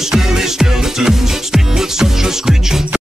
scary skeletons. Speak with such a screeching